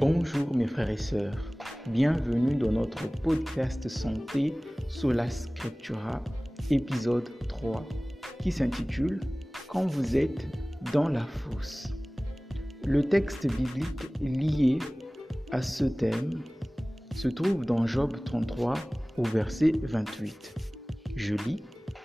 Bonjour mes frères et sœurs, bienvenue dans notre podcast santé Sola Scriptura, épisode 3, qui s'intitule Quand vous êtes dans la fosse. Le texte biblique lié à ce thème se trouve dans Job 33 au verset 28. Je lis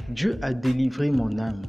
Dieu a délivré mon âme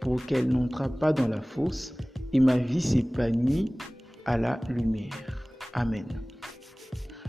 pour qu'elle n'entre pas dans la fosse et ma vie s'épanouit à la lumière. Amen.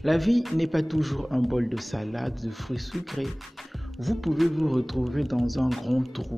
La vie n'est pas toujours un bol de salade, de fruits sucrés. Vous pouvez vous retrouver dans un grand trou.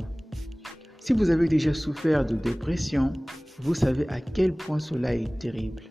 Si vous avez déjà souffert de dépression, vous savez à quel point cela est terrible.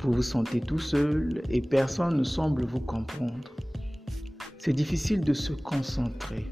Vous vous sentez tout seul et personne ne semble vous comprendre. C'est difficile de se concentrer.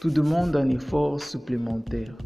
Tout demande un effort supplémentaire.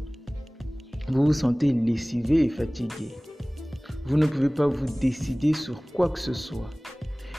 Vous vous sentez lessivé et fatigué. Vous ne pouvez pas vous décider sur quoi que ce soit.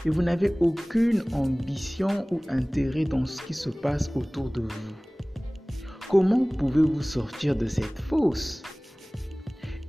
Et vous n'avez aucune ambition ou intérêt dans ce qui se passe autour de vous. Comment pouvez-vous sortir de cette fosse?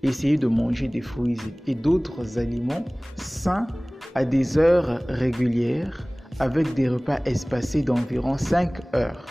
Essayez de manger des fruits et d'autres aliments sains à des heures régulières avec des repas espacés d'environ 5 heures.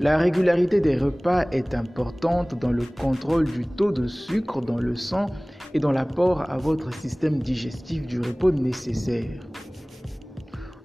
La régularité des repas est importante dans le contrôle du taux de sucre dans le sang et dans l'apport à votre système digestif du repos nécessaire.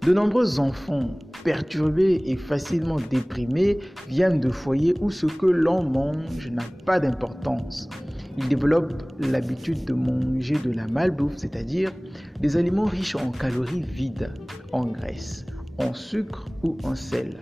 De nombreux enfants perturbés et facilement déprimés viennent de foyers où ce que l'on mange n'a pas d'importance. Ils développent l'habitude de manger de la malbouffe, c'est-à-dire des aliments riches en calories vides, en graisse, en sucre ou en sel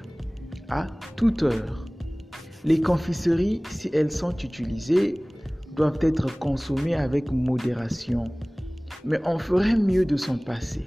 à toute heure. Les confiseries, si elles sont utilisées, doivent être consommées avec modération. Mais on ferait mieux de s'en passer.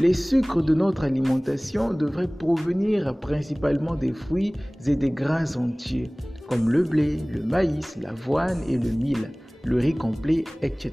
Les sucres de notre alimentation devraient provenir principalement des fruits et des grains entiers, comme le blé, le maïs, l'avoine et le mil, le riz complet, etc.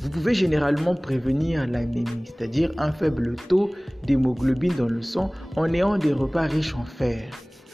Vous pouvez généralement prévenir l'anémie, c'est-à-dire un faible taux d'hémoglobine dans le sang en ayant des repas riches en fer,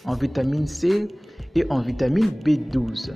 en vitamine C et en vitamine B12,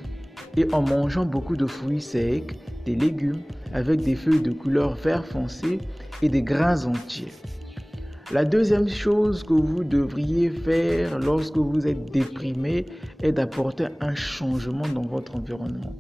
et en mangeant beaucoup de fruits secs, des légumes avec des feuilles de couleur vert foncé et des grains entiers. La deuxième chose que vous devriez faire lorsque vous êtes déprimé est d'apporter un changement dans votre environnement.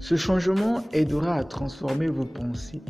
Ce changement aidera à transformer vos pensées.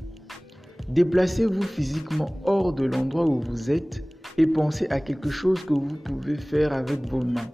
Déplacez-vous physiquement hors de l'endroit où vous êtes et pensez à quelque chose que vous pouvez faire avec vos mains.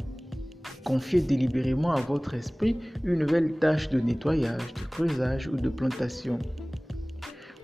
Confiez délibérément à votre esprit une nouvelle tâche de nettoyage, de creusage ou de plantation.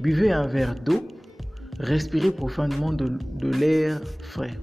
Buvez un verre d'eau, respirez profondément de, l'air frais.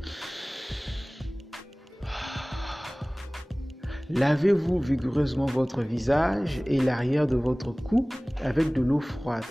Lavez-vous vigoureusement votre visage et l'arrière de votre cou avec de l'eau froide.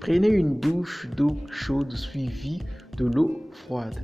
Prenez une douche d'eau chaude suivie de l'eau froide.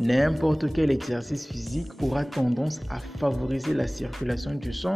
N'importe quel exercice physique aura tendance à favoriser la circulation du sang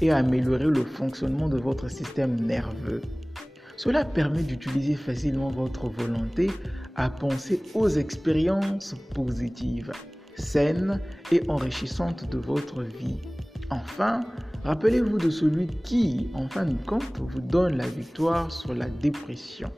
et à améliorer le fonctionnement de votre système nerveux. Cela permet d'utiliser facilement votre volonté à penser aux expériences positives, saines et enrichissantes de votre vie. Enfin, rappelez-vous de celui qui, en fin de compte, vous donne la victoire sur la dépression.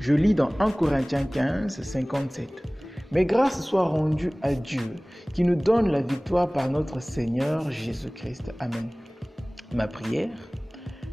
Je lis dans 1 Corinthiens 15, 57. Mais grâce soit rendue à Dieu qui nous donne la victoire par notre Seigneur Jésus-Christ. Amen. Ma prière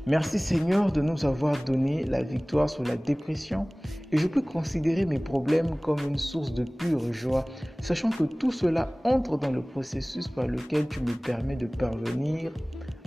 Merci Seigneur de nous avoir donné la victoire sur la dépression et je peux considérer mes problèmes comme une source de pure joie, sachant que tout cela entre dans le processus par lequel tu me permets de parvenir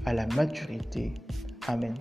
à la maturité. Amen.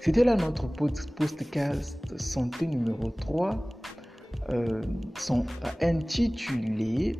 C'était là notre podcast santé numéro 3, euh, intitulé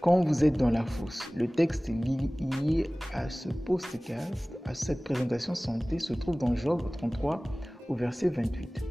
quand vous êtes dans la fosse, le texte lié à ce podcast, à cette présentation santé, se trouve dans Job 33 au verset 28.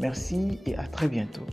Merci et à très bientôt.